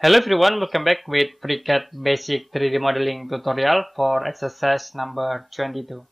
Hello everyone, welcome back with FreeCAD Basic 3D Modeling tutorial for exercise number 22.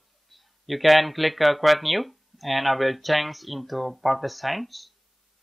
You can click uh, Create New and I will change into part design.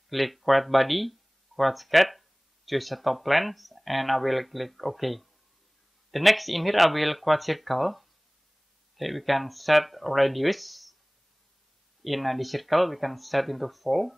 Click Create Body, Create Sketch, choose a top plane and I will click OK. The next in here I will create circle. Okay, we can set radius. In uh, the circle we can set into 4.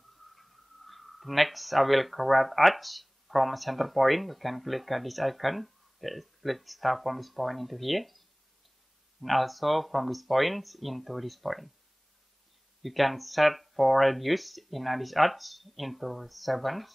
Next I will create arch from a center point, you can click uh, this icon. Okay, click start from this point into here. And also from this point into this point. You can set for radius in uh, this arch into 7.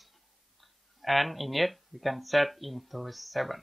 And in it we can set into 7.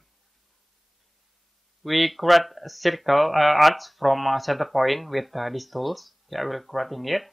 We create a circle uh, arch from a center point with uh, these tools. Okay, I will create in here.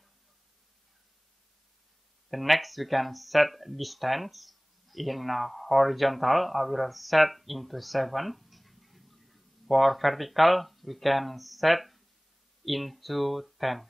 The next we can set distance in uh, horizontal I will set into 7 for vertical we can set into 10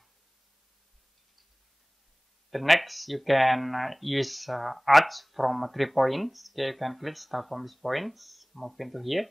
the next you can uh, use uh, arch from three points. Okay you can click start from this point move into here.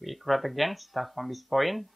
We create again start from this point.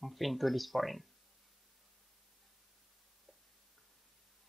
Move into this point.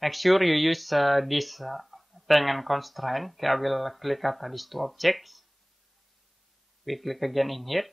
Make sure you use uh, this uh, tangent constraint okay, I will click at these two objects. We click again in here.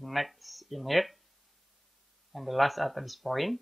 The next in here. And the last at this point.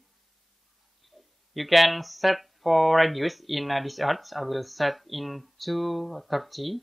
You can set for radius in uh, this arch I will set into 30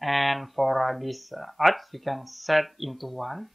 and for uh, this uh, arch you can set into 1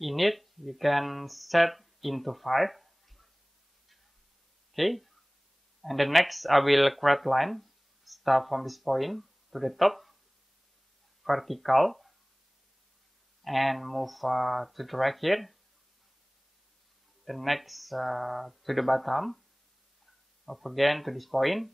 in it you can set into 5 okay and the next I will create line start from this point to the top vertical and move uh, to the right here. The next uh, to the bottom move again to this point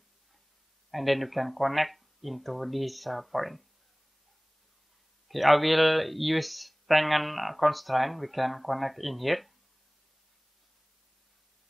and then you can connect into this uh, point. Okay I will use tangent constraint. We can connect in here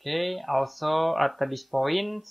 Okay, also at this point,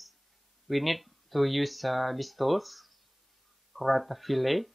we need to use uh, these tools, create a fillet.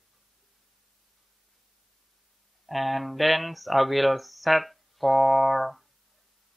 And then I will set for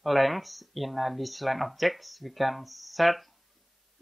length in uh, this line objects. We can set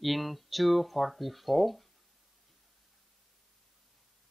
in 244.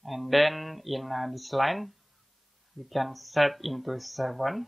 And then in uh, this line, we can set into 7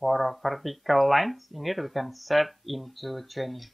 for vertical lines in here we can set into 20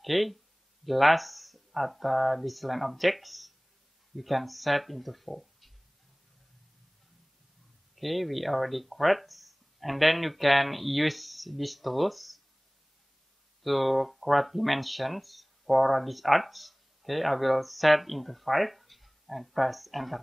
okay last at uh, this line objects we can set into 4 okay we already create and then you can use these tools to create dimensions for this arch. Okay i will set into 5 and press enter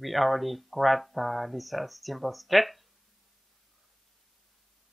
we already create uh, this uh, simple sketch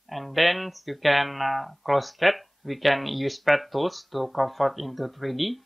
and then you can uh, close sketch we can use pad tools to convert into 3d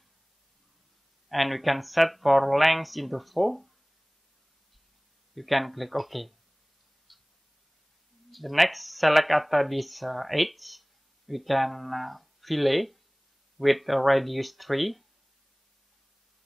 and we can set for length into 4 you can click ok. The next select after this uh, edge. We can uh, fillet with a radius 3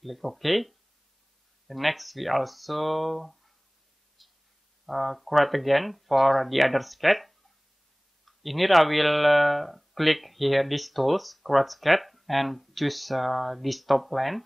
click ok next we also uh, create again for the other sketch in here I will uh, click here these tools create sketch and choose uh, this top plane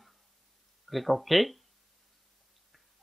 click OK.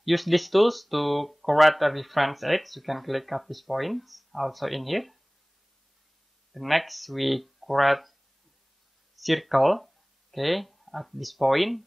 Use these tools to create a reference edge. You can click at this point also in here. The next we create circle okay at this point.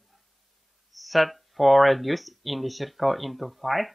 Set for radius in the circle into 5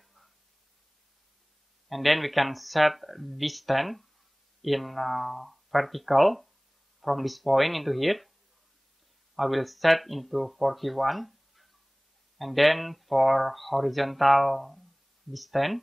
and then we can set distance in uh, vertical from this point into here. I will set into 41 and then for horizontal distance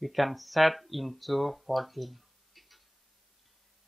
we can set into 14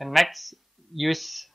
and next use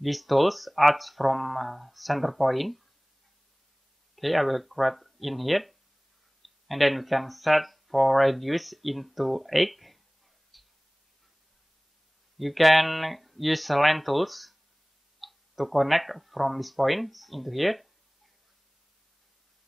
these tools arch from uh, center point okay I will create in here and then we can set for radius into 8 You can use line tools to connect from this point into here.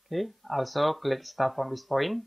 Okay, also click start from this point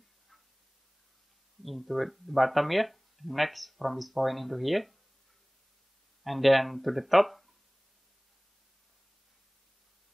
into the bottom here. Next from this point into here. And then to the top.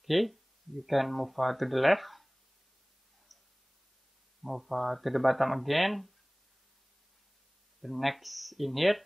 Okay, you can move uh, to the left. Move uh, to the bottom again. The next in here.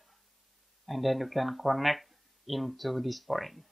And then you can connect into this point.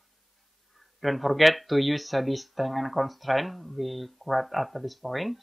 Don't forget to use uh, this tangent constraint we create at this point.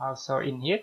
Also in here.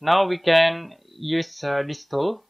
Now we can use uh, this tool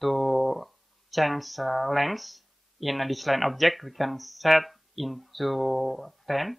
to change uh, length in a this line object. We can set into 10.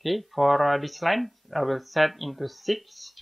Okay, for uh, this line, I will set into 6.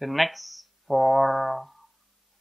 The next for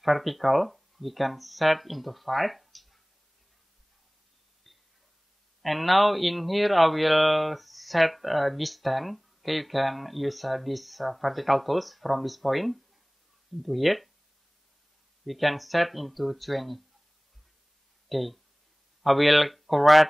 vertical we can set into 5 and now in here I will set uh, distance okay you can use uh, these uh, vertical tools from this point into here we can set into 20 okay. I will create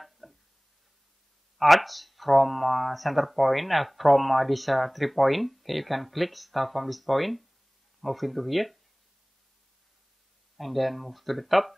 arch from uh, center point uh, from uh, this uh, three point. Okay you can click start from this point move into here and then move to the top.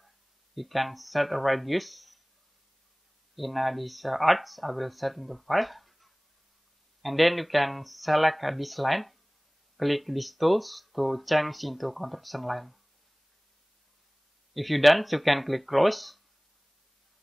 You can set a radius in uh, this uh, arch. I will set into 5 and then you can select this line. Click these tools to change into construction line if you done you can click close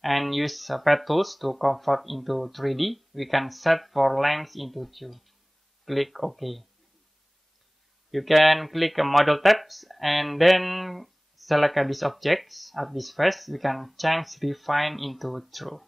and use pad tools to convert into 3D we can set for length into 2 click OK you can click model tabs and then select these objects at this face, we can change refine into true.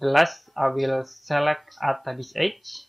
The last I will select at this edge.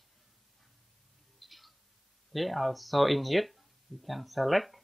Okay, also in here we can select.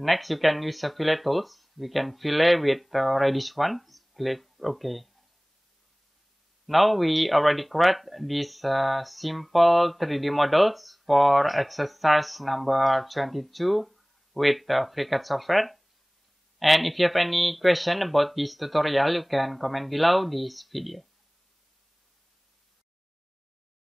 Next you can use a fillet tools. We can fillet with the radius one. Click OK. Now we already create these uh, simple 3D models for exercise number 22 with uh, FreeCAD software. And if you have any question about this tutorial, you can comment below this video.